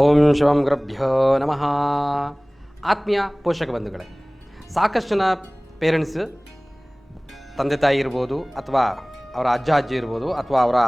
ಓಂ ಶಿವಂ ಗ್ರಭ್ಯೋ ನಮಃ. ಆತ್ಮೀಯ ಪೋಷಕ ಬಂಧುಗಳೇ, ಸಾಕಷ್ಟು ಜನ ಪೇರೆಂಟ್ಸ್ ತಂದೆ ತಾಯಿ ಇರ್ಬೋದು ಅಥವಾ ಅವರ ಅಜ್ಜ ಅಜ್ಜಿ ಇರ್ಬೋದು ಅಥವಾ ಅವರ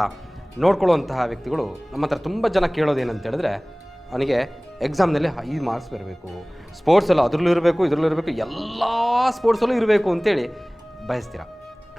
ನೋಡ್ಕೊಳ್ಳುವಂತಹ ವ್ಯಕ್ತಿಗಳು ನಮ್ಮ ಹತ್ರ ತುಂಬ ಜನ ಕೇಳೋದೇನಂತ ಹೇಳಿದ್ರೆ, ಅವನಿಗೆ ಎಕ್ಸಾಮ್ನಲ್ಲಿ ಹೈ ಮಾರ್ಕ್ಸ್ ಬರಬೇಕು. ಸ್ಪೋರ್ಟ್ಸಲ್ಲೂ ಅದರಲ್ಲೂ ಇರಬೇಕು, ಇದರಲ್ಲೂ ಇರಬೇಕು, ಎಲ್ಲ ಸ್ಪೋರ್ಟ್ಸಲ್ಲೂ ಇರಬೇಕು ಅಂತೇಳಿ ಬಯಸ್ತೀರ?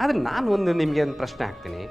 ಆದರೆ ನಾನು ಒಂದು ನಿಮಗೆ ಒಂದು ಪ್ರಶ್ನೆ ಹಾಕ್ತೀನಿ.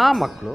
ಆ ಮಕ್ಕಳು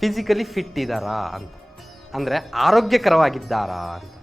ಫಿಸಿಕಲಿ ಫಿಟ್ ಇದ್ದಾರಾ ಅಂತ. ಅಂದರೆ ಆರೋಗ್ಯಕರವಾಗಿದ್ದಾರಾ ಅಂತ.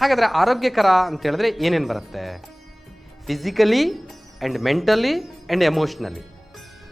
ಹಾಗಾದರೆ ಆರೋಗ್ಯಕರ ಅಂತ ಹೇಳಿದ್ರೆ ಏನೇನು ಬರುತ್ತೆ? Physically and mentally and emotionally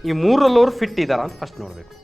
ಈ ಮೂರಲ್ಲವರು ಫಿಟ್ ಇದ್ದಾರಾ ಅಂತ ಫಸ್ಟ್ ನೋಡಬೇಕು.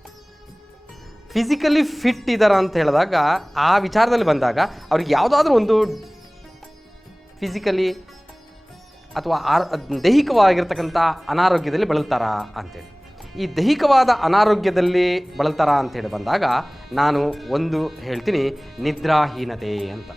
ಫಿಸಿಕಲಿ ಫಿಟ್ ಇದ್ದಾರಾ ಅಂತ ಹೇಳಿದಾಗ ಆ ವಿಚಾರದಲ್ಲಿ ಬಂದಾಗ ಅವ್ರಿಗೆ ಯಾವುದಾದ್ರೂ ಒಂದು ಫಿಸಿಕಲಿ ಅಥವಾ ಆರ್ ದೈಹಿಕವಾಗಿರ್ತಕ್ಕಂಥ ಅನಾರೋಗ್ಯದಲ್ಲಿ ಬಳಲ್ತಾರಾ ಅಂತೇಳಿ. ಈ ದೈಹಿಕವಾದ ಅನಾರೋಗ್ಯದಲ್ಲಿ ಬಳಲ್ತಾರ ಅಂತೇಳಿ ಬಂದಾಗ ನಾನು ಒಂದು ಹೇಳ್ತೀನಿ ನಿದ್ರಾಹೀನತೆ ಅಂತ.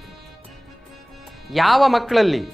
ಯಾವ ಮಕ್ಕಳಲ್ಲಿ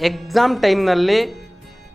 ಎಕ್ಸಾಮ್ ಟೈಮ್ನಲ್ಲಿ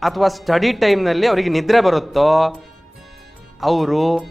ಅಥವಾ ಸ್ಟಡಿ ಟೈಮ್ನಲ್ಲಿ ಅವರಿಗೆ ನಿದ್ರೆ ಬರುತ್ತೋ, ಅವರು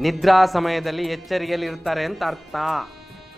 ನಿದ್ರಾ ಸಮಯದಲ್ಲಿ ಎಚ್ಚರಿಕೆಯಲ್ಲಿ ಇರ್ತಾರೆ ಅಂತ ಅರ್ಥ.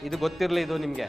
ಇದು ಗೊತ್ತಿರಲಿ ಇದು ನಿಮಗೆ.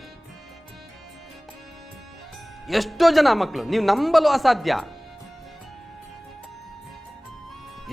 ಎಷ್ಟೋ ಜನ ಮಕ್ಕಳು ನೀವು ನಂಬಲು ಅಸಾಧ್ಯ.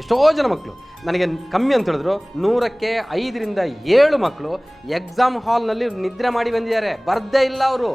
ಎಷ್ಟೋ ಜನ ಮಕ್ಕಳು ನನಗೆ ಕಮ್ಮಿ ಅಂತ ಹೇಳಿದ್ರು. ನೂರಕ್ಕೆ ಐದರಿಂದ ಏಳು ಮಕ್ಕಳು ಎಕ್ಸಾಮ್ ಹಾಲ್ನಲ್ಲಿ ನಿದ್ರೆ ಮಾಡಿ ಬಂದಿದ್ದಾರೆ. ಬರ್ದೇ ಇಲ್ಲ ಅವರು.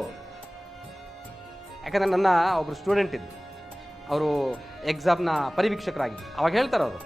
ಯಾಕಂದರೆ ನನ್ನ ಒಬ್ಬರು ಸ್ಟೂಡೆಂಟ್ ಇದ್ದರು ಅವರು ಎಕ್ಸಾಮ್ನ ಪರಿವೀಕ್ಷಕರಾಗಿ. ಅವಾಗ ಹೇಳ್ತಾರೆ ಅವರು,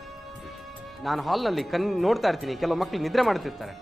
ನಾನು ಹಾಲ್ನಲ್ಲಿ ಕಣ್ ನೋಡ್ತಾ ಇರ್ತೀನಿ. ಕೆಲವು ಮಕ್ಕಳು ನಿದ್ರೆ ಮಾಡ್ತಿರ್ತಾರೆ.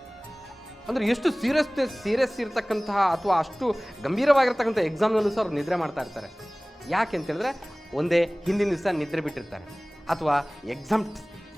ಅಂದರೆ ಎಷ್ಟು ಸೀರಿಯಸ್ ಸೀರಿಯಸ್ ಇರ್ತಕ್ಕಂತಹ ಅಥವಾ ಅಷ್ಟು ಗಂಭೀರವಾಗಿರ್ತಕ್ಕಂಥ ಎಕ್ಸಾಮ್ನಲ್ಲೂ ಸಹ ಅವ್ರು ನಿದ್ರೆ ಮಾಡ್ತಾ ಇರ್ತಾರೆ. ಯಾಕೆ ಅಂತೇಳಿದ್ರೆ ಒಂದೇ ಹಿಂದಿನ ದಿವಸ ನಿದ್ರೆ ಬಿಟ್ಟಿರ್ತಾರೆ. ಅಥವಾ ಎಕ್ಸಾಮ್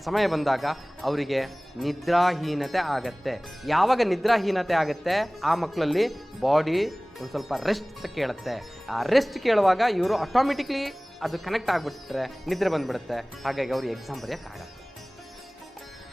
ಸಮಯ ಬಂದಾಗ ಅವರಿಗೆ ನಿದ್ರಾಹೀನತೆ ಆಗತ್ತೆ. ಯಾವಾಗ ನಿದ್ರಾಹೀನತೆ ಆಗುತ್ತೆ? ಆ ಮಕ್ಕಳಲ್ಲಿ ಬಾಡಿ ಒಂದು ಸ್ವಲ್ಪ ರೆಸ್ಟ್ ಕೇಳುತ್ತೆ. ಆ ರೆಸ್ಟ್ ಕೇಳುವಾಗ ಇವರು ಆಟೋಮೆಟಿಕ್ಲಿ ಅದು ಕನೆಕ್ಟ್ ಆಗಿಬಿಟ್ರೆ ನಿದ್ರೆ ಬಂದ್ಬಿಡುತ್ತೆ. ಹಾಗಾಗಿ ಅವರು ಎಕ್ಸಾಮ್ ಬರೆಯೋಕ್ಕಾಗಲ್ಲ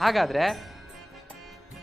ಹಾಗಾದರೆ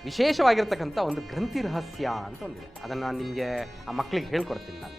ವಿಶೇಷವಾಗಿರ್ತಕ್ಕಂಥ ಒಂದು ಗ್ರಂಥಿ ರಹಸ್ಯ ಅಂತ ಒಂದಿದೆ. ಅದನ್ನು ನಾನು ನಿಮಗೆ ಆ ಮಕ್ಕಳಿಗೆ ಹೇಳ್ಕೊಡ್ತೀನಿ ನಾನು.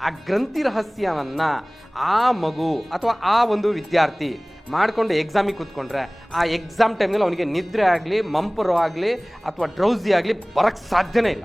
ಆ ಗ್ರಂಥಿ ರಹಸ್ಯವನ್ನು ಆ ಮಗು ಅಥವಾ ಆ ಒಂದು ವಿದ್ಯಾರ್ಥಿ ಮಾಡಿಕೊಂಡು ಎಕ್ಸಾಮಿಗೆ ಕೂತ್ಕೊಂಡ್ರೆ, ಆ ಎಕ್ಸಾಮ್ ಟೈಮ್ನಲ್ಲಿ ಅವನಿಗೆ ನಿದ್ರೆ ಆಗಲಿ, ಮಂಪರು ಆಗಲಿ, ಅಥವಾ ಡ್ರೌಸಿ ಆಗಲಿ ಬರೋಕ್ಕೆ ಸಾಧ್ಯನೇ ಇಲ್ಲ.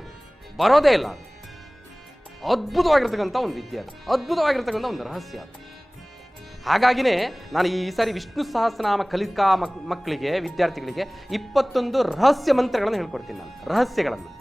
ಬರೋದೇ ಇಲ್ಲ ಅದು. ಅದ್ಭುತವಾಗಿರ್ತಕ್ಕಂಥ ಒಂದು ವಿದ್ಯೆ ಅದು. ಅದ್ಭುತವಾಗಿರ್ತಕ್ಕಂಥ ಒಂದು ರಹಸ್ಯ ಅದು. ಹಾಗಾಗಿನೇ ನಾನು ಈ ಸಾರಿ ವಿಷ್ಣು ಸಹಸ್ರನಾಮ ಕಲಿಕಾ ಮಕ್, ಮಕ್ಕಳಿಗೆ, ವಿದ್ಯಾರ್ಥಿಗಳಿಗೆ ಇಪ್ಪತ್ತೊಂದು ರಹಸ್ಯ ಮಂತ್ರಗಳನ್ನು ಹೇಳ್ಕೊಡ್ತೀನಿ ನಾನು. ರಹಸ್ಯಗಳನ್ನು.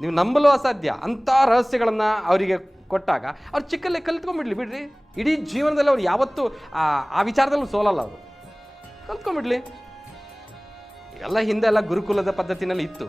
ನೀವು ನಂಬಲು ಅಸಾಧ್ಯ. ಅಂಥ ರಹಸ್ಯಗಳನ್ನು ಅವರಿಗೆ ಕೊಟ್ಟಾಗ ಅವ್ರು ಚಿಕ್ಕಲ್ಲೇ ಕಲ್ತ್ಕೊಂಡ್ಬಿಡ್ಲಿ, ಬಿಡ್ರಿ. ಇಡೀ ಜೀವನದಲ್ಲಿ ಅವ್ರು ಯಾವತ್ತೂ, ಆ ವಿಚಾರದಲ್ಲೂ ಸೋಲಲ್ಲ ಅವರು. ಕಲ್ತ್ಕೊಂಡ್ಬಿಡ್ಲಿ. ಎಲ್ಲ ಹಿಂದೆ ಎಲ್ಲ ಗುರುಕುಲದ ಪದ್ಧತಿನಲ್ಲಿ ಇತ್ತು.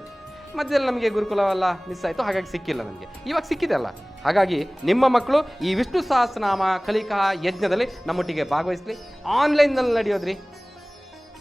ಮಧ್ಯದಲ್ಲಿ ನಮಗೆ ಗುರುಕುಲವೆಲ್ಲ ಮಿಸ್ ಆಯಿತು, ಹಾಗಾಗಿ ಸಿಕ್ಕಿಲ್ಲ ನನಗೆ ಇವಾಗ ಸಿಕ್ಕಿದೆ ಅಲ್ಲ. ಹಾಗಾಗಿ ನಿಮ್ಮ ಮಕ್ಕಳು ಈ ವಿಷ್ಣು ಸಹಸ್ರನಾಮ ಕಲಿಕಾ ಯಜ್ಞದಲ್ಲಿ ನಮ್ಮೊಟ್ಟಿಗೆ ಭಾಗವಹಿಸಲಿ. ಆನ್ಲೈನ್ನಲ್ಲಿ ನಡೆಯೋದ್ರಿ.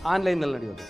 ಆನ್ಲೈನ್ನಲ್ಲಿ ನಡೆಯೋದು.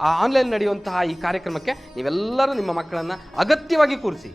ಆ ಆನ್ಲೈನ್ ನಡೆಯುವಂತಹ ಈ ಕಾರ್ಯಕ್ರಮಕ್ಕೆ ನೀವೆಲ್ಲರೂ ನಿಮ್ಮ ಮಕ್ಕಳನ್ನು ಅಗತ್ಯವಾಗಿ ಕೂರಿಸಿ.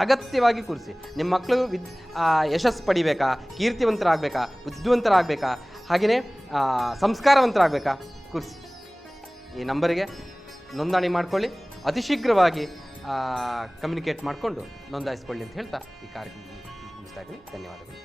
ಅಗತ್ಯವಾಗಿ ಕೂರಿಸಿ. ನಿಮ್ಮ ಮಕ್ಕಳು ವಿದ್ ಯಶಸ್ಸು ಪಡಿಬೇಕಾ? ಕೀರ್ತಿವಂತರಾಗಬೇಕಾ? ಬುದ್ಧಿವಂತರಾಗಬೇಕಾ ಹಾಗೆಯೇ ಸಂಸ್ಕಾರವಂತರಾಗಬೇಕಾ? ಕೂರಿಸಿ. ಈ ನಂಬರಿಗೆ ನೋಂದಣಿ ಮಾಡ್ಕೊಳ್ಳಿ. ಅತಿ ಶೀಘ್ರವಾಗಿ ಕಮ್ಯುನಿಕೇಟ್ ಮಾಡಿಕೊಂಡು ನೋಂದಾಯಿಸ್ಕೊಳ್ಳಿ ಅಂತ ಹೇಳ್ತಾ ಈ ಕಾರ್ಯಕ್ರಮ ಮುಗಿಸ್ತಾ ಇದ್ದೀನಿ. ಧನ್ಯವಾದಗಳು.